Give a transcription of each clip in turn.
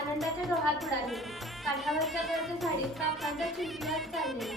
आनंदाच्या डोहात उडाले काठावरच्या गर्द झाडीत काकांचा चिंचण्यात चालले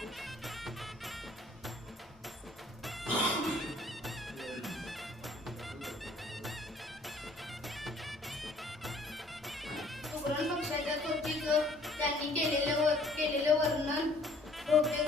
त्यांनी केलेलं केलेलं वर्णन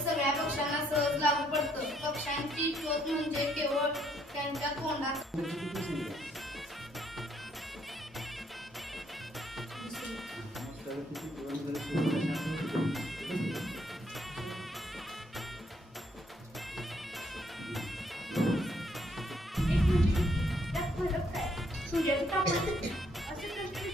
सगळ्या पक्षांना सहज लागू पडतं. पक्षांची शोध म्हणजे केवळ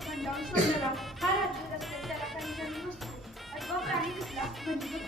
हा राज्य असल्यास त्याला काही जमीन वस्तू अथवा प्राणी दिसला म्हणजे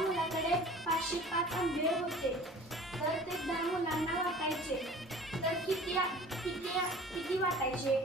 मुलाकडे पाचशे पाच आंबे होते. तर ते दहा मुलांना वाटायचे. तर किती किती किती वाटायचे?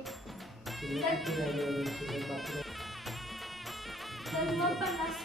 तर मग पन्नास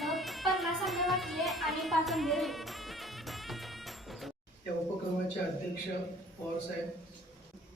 मग पन्नास आंबे वाटले आणि पाच आंबे या उपक्रमाचे अध्यक्ष पवार साहेब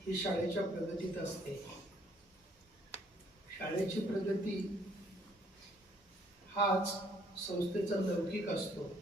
ही शाळेच्या प्रगतीत असते. शाळेची प्रगती हाच संस्थेचा लौकिक असतो.